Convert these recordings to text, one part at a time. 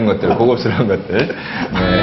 그런 것들, 고급스러운 것들. 네.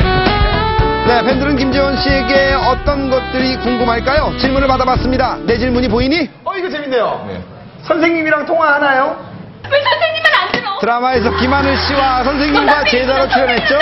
네, 팬들은 김재원 씨에게 어떤 것들이 궁금할까요? 질문을 받아봤습니다. 내 질문이 보이니? 어, 이거 재밌네요. 네. 선생님이랑 통화하나요? 왜 선생님은 안 들어? 드라마에서 김하늘 씨와 선생님과 제자로 출연했죠?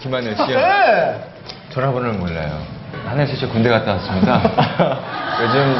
김하늘 씨요. 네. 전화번호를 몰라요. 하늘 씨, 저 군대 갔다 왔습니다. 요즘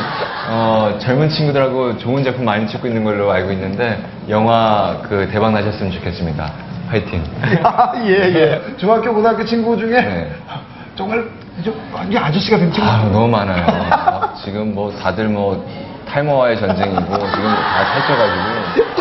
어, 젊은 친구들하고 좋은 작품 많이 찍고 있는 걸로 알고 있는데 영화 그 대박 나셨으면 좋겠습니다. 화이팅. 아, 예, 예. 중학교, 고등학교 친구 중에 네. 정말 좀 완전 아저씨가 된 친구. 아, 너무 많아요. 막 지금 뭐 다들 뭐 탈모와의 전쟁이고 지금 다 살쪄가지고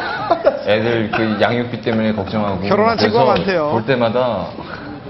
애들 그 양육비 때문에 걱정하고 결혼한 친구가 그래서 많대요. 볼 때마다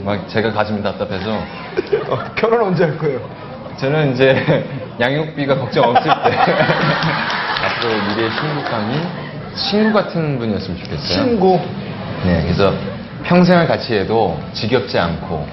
막 제가 가슴이 답답해서 어, 결혼 언제 할 거예요? 저는 이제 양육비가 걱정 없을 때 앞으로 미래의 신부감이 친구 같은 분이었으면 좋겠어요. 친구. 네, 그래서 평생을 같이 해도 지겹지 않고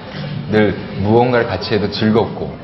늘 무언가를 같이 해도 즐겁고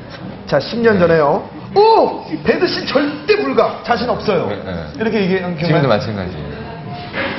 자, 10년 전에요. 오! 배드씨 절대 불가. 자신 없어요. 네, 네. 이렇게 얘기한 지금도 경우. 마찬가지예요.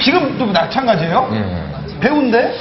지금도 마찬가지예요? 예. 배우인데?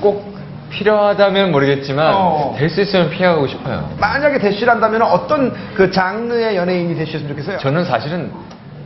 꼭 필요하다면 모르겠지만 어. 될 수 있으면 피하고 싶어요. 만약에 대쉬를 한다면 어떤 그 장르의 연예인이 되셨으면 좋겠어요? 저는 사실은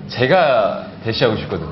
제가 대시하고 싶거든요.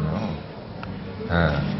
예,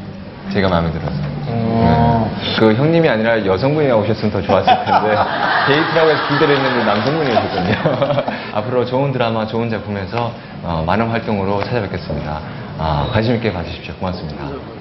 제가 마음에 들어서. 어. 예. 그 형님이 아니라 여성분이 나오셨으면 더 좋았을 텐데 데이트라고 해서 기대를 했는데 남성분이 오셨거든요. 앞으로 좋은 드라마, 좋은 작품에서 어, 많은 활동으로 찾아뵙겠습니다. 아, 관심 있게 봐주십시오. 고맙습니다.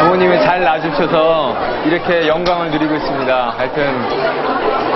부모님이 잘 낳아주셔서 이렇게 영광을 누리고 있습니다. 하여튼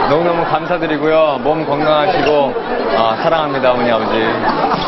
너무너무 감사드리고요. 몸 건강하시고 아, 사랑합니다, 어머니 아버지.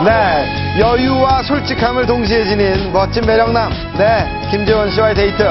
네, 여유와 솔직함을 동시에 지닌 멋진 매력남. 네, 김재원 씨와의 데이트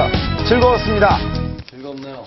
즐거웠습니다. 즐겁네요.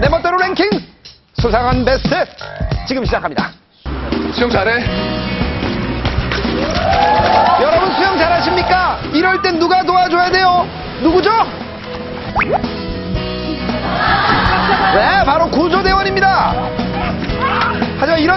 내 멋대로 랭킹 수상한 베스트 지금 시작합니다. 수영 잘해?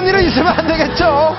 이런 일은 있으면 안 되겠죠.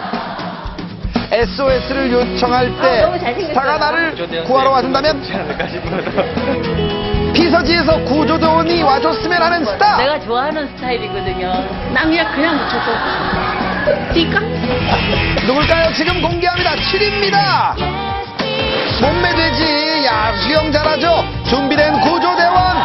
SOS를 요청할 아, 때 잘생겼어요. 스타가 나를 구하러 와준다면 피서지에서 구조대원이 와줬으면 하는 스타. 내가 좋아하는 스타일이거든요. 난 그냥 그냥 묻혀서 띠까? 누굴까요? 지금 공개합니다. 7입니다. 몸매 돼지. 야, 수영 잘하죠? 준비된 구조대원.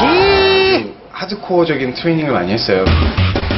비. 하드코어적인 트레이닝을 많이 했어요.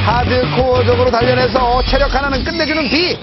하드코어적으로 단련해서 체력 하나는 끝내주는 비.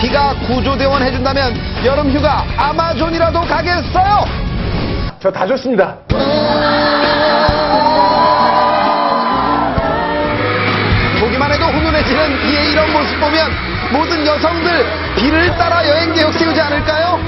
비가 구조대원 해준다면 여름 휴가 아마존이라도 가겠어요. 저 다 좋습니다. 보기만 해도 훈훈해지는 이의 이런 모습 보면 모든 여성들 비를 따라 여행 계획 세우지 않을까요?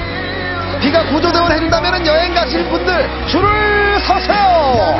비가 구조대원 해준다면 여행 가실 분들 줄을 서세요.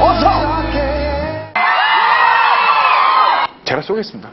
어서. 제가 쏘겠습니다.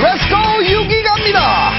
렛츠고 6위 갑니다.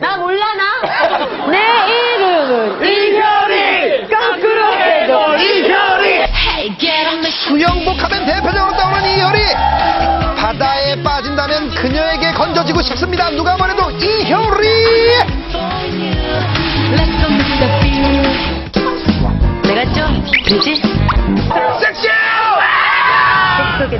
나 몰라 나. 내 이름은 이효리. 거꾸로 해도 이효리. 수영복 하면 대표적으로 떠오르는 이효리. 바다에 빠진다면 그녀에게 건져지고 싶습니다. 누가 뭐래도 이효리.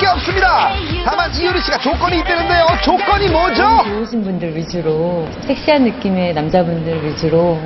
게 없습니다. 다만 이효리 씨가 조건이 있다는데요. 조건이 뭐죠? 좋으신 분들 위주로 섹시한 느낌의 남자분들 위주로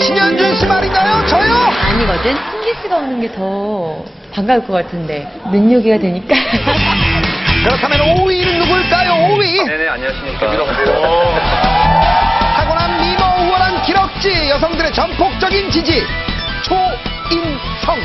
신현준 씨 말인가요? 저요? 아니거든 핑기스가 오는 게 더 반가울 것 같은데 눈요기가 되니까 그렇다면 5위는 누굴까요? 5위. 네네, 안녕하십니까. 타고난 미모 우월한 기럭지 여성들의 전폭적인 지지 초인성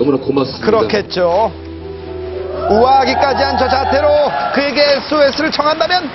너무나 고맙습니다. 그렇겠죠 우아하기까지 한 저 자태로 그에게 SOS를 청한다면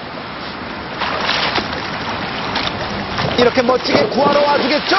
이렇게 멋지게 구하러 와주겠죠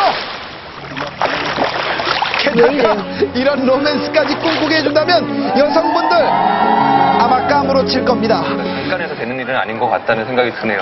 게다가 이런 로맨스까지 꿈꾸게 해준다면 여성분들 아마 까무러칠 겁니다 잠깐에서 되는 일은 아닌 것 같다는 생각이 드네요.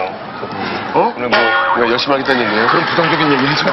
어? 오늘 뭐 왜 열심히 하겠다는 얘기예요? 그럼 부정적인 얘기 하지 마.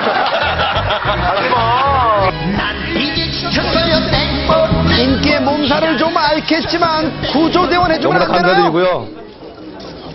인기의 몸살을 좀 앓겠지만 구조대원 해주면 안 되나요?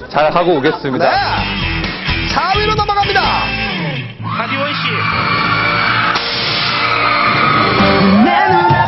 잘 하고 오겠습니다. 네. 4위로 넘어갑니다. 하지원 씨.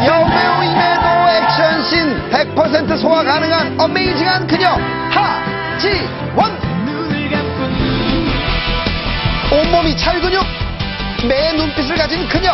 여배우임에도 액션씬 100% 소화 가능한 어메이징한 그녀 하지원 온몸이 찰근육 매 눈빛을 가진 그녀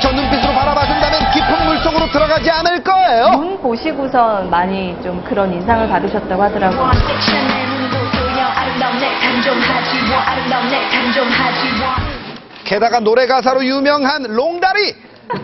저 눈빛으로 바라봐준다면 깊은 물속으로 들어가지 않을 거예요 눈 보시고선 많이 좀 그런 인상을 받으셨다고 하더라고요. 게다가 노래 가사로 유명한 롱다리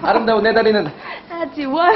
아름다운 내 다리는 하지원.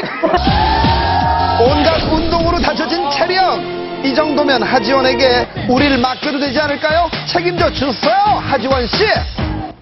온갖 운동으로 다져진 체력 이 정도면 하지원에게 우리를 맡겨도 되지 않을까요? 책임져 주세요 하지원 씨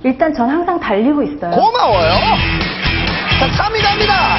일단 전 항상 달리고 있어요. 고마워요 자 3위 갑니다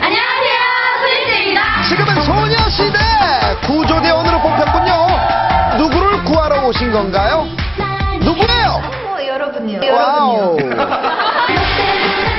안녕하세요, 소리입니다. 지금은 소녀시대 구조대원으로 뽑혔군요 누구를 구하러 오신 건가요? 누구예요? 여러분요. 와우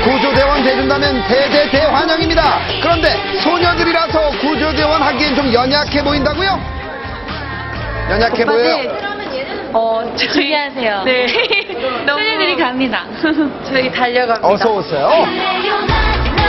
구조대원 돼준다면 대대대환영입니다 그런데 소녀들이라서 구조대원 하기엔 좀 연약해 보인다고요? 연약해 보여요? 어, 준비하세요. 네. 소녀들이 갑니다. 저희 달려갑니다. 어서 오세요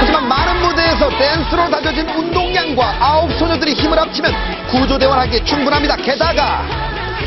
하지만 많은 무대에서 댄스로 다져진 운동량과 아홉 소녀들이 힘을 합치면 구조대원 하기에 충분합니다. 게다가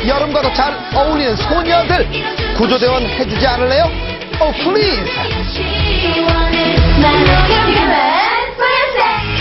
여름과도 잘 어울리는 소녀들 구조대원 해주지 않을래요? 어, 플리즈.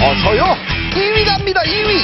어, 저요? 2위 갑니다, 2위.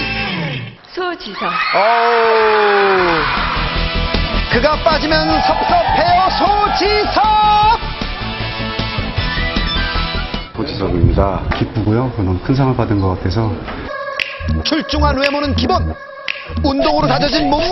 소지서. 어우. 그가 빠지면 섭섭해요, 소지섭! 고지섭입니다. 기쁘고요. 너무 큰 상을 받은 것 같아서. 출중한 외모는 기본. 운동으로 다져진 몸매.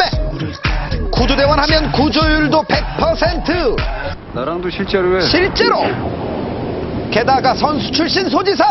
구조대원 하면 구조율도 100% 나랑도 실제로 해. 실제로. 게다가 선수 출신 소지섭.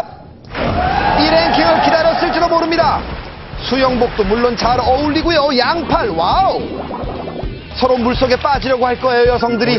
이 랭킹을 기다렸을지도 모릅니다. 수영복도 물론 잘 어울리고요. 양팔. 와우 서로 물속에 빠지려고 할 거예요 여성들이.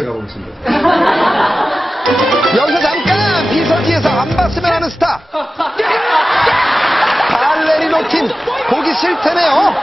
여기서 잠깐 비서지에서 안 봤으면 하는 스타. 발레리노 팀 보기 싫다네요.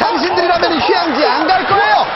당신들이라면 휴양지 안 갈 거예요.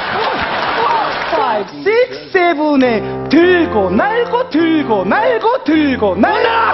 5, 6, 7에 들고 날고 들고 날고 들고 날라.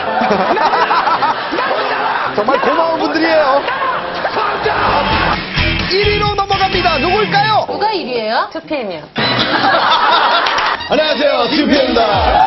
정말 고마운 1위로 넘어갑니다. 누굴까요? 누가 1위예요? 2PM이요. 안녕하세요. 슈피입니다.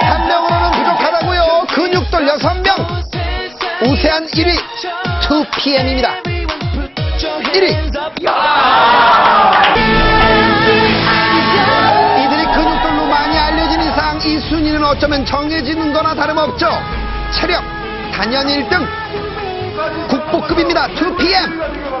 한 명으로는 부족하다고요. 근육돌 6명. 우세한 1위 2PM입니다. 1위. 이들이 근육돌로 많이 알려진 이상 이 순위는 어쩌면 정해지는 거나 다름없죠. 체력 단연 1등. 국보급입니다. 2PM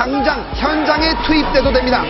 당장 현장에 투입돼도 됩니다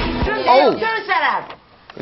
어우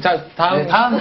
자, 다음, 다음.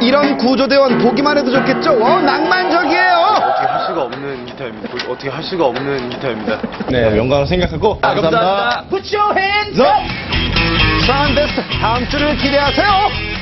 이런 구조대원 보기만 해도 좋겠죠? 어, 낭만적이에요. 어떻게 할 수가 없는 기타입니다. 어떻게 할 수가 없는 기타입니다. 네, 영광을 생각하고. 감사합니다. Put your hands up. 다음 주를 기대하세요.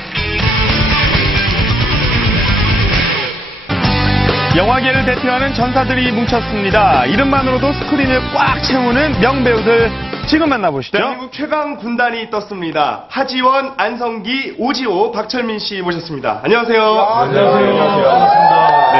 영화계를 대표하는 전사들이 뭉쳤습니다. 이름만으로도 스크린을 꽉 채우는 명배우들 지금 만나보시죠. 대한민국 최강 군단이 떴습니다. 하지원, 안성기, 오지호, 박철민 씨 모셨습니다. 안녕하세요. 안녕하세요. 반갑습니다. 네.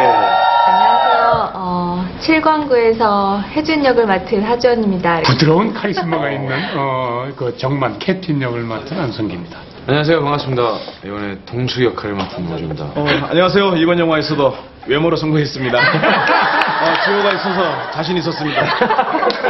안녕하세요. 어, 7광구에서 혜준 역을 맡은 하지원입니다. 부드러운 카리스마가 있는 어, 그 정만 캡틴 역을 맡은 안성기입니다. 안녕하세요. 반갑습니다. 이번에 동수 역할을 맡은 모주입니다. 어, 안녕하세요. 이번 영화에서도 외모로 성공했습니다. 어, 지호가 있어서 자신 있었습니다.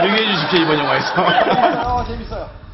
유의해 주십시오, 이번 영화에서.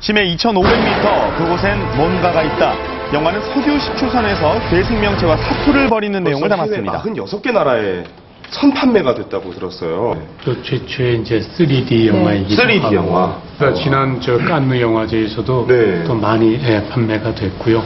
심해 2,500m 그곳엔 뭔가가 있다. 영화는 석유 시추선에서 대승명체와 사투를 벌이는 내용을 담았습니다. 46개 나라에 선판매가 됐다고 들었어요. 또 최초의 이제 3D 영화이기도 3D 하고 영화. 그 지난 저 깐느 영화제에서도 네. 또 많이 예, 판매가 됐고요.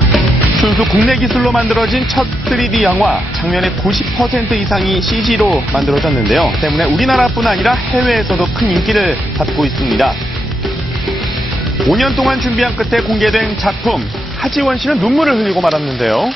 순수 국내 기술로 만들어진 첫 3D 영화 장면의 90% 이상이 CG로 만들어졌는데요. 때문에 우리나라뿐 아니라 해외에서도 큰 인기를 받고 있습니다. 5년 동안 준비한 끝에 공개된 작품 하지원 씨는 눈물을 흘리고 말았는데요.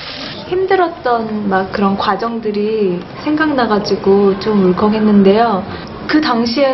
힘들었던 막 그런 과정들이 생각나가지고 좀 울컥했는데요. 그 당시에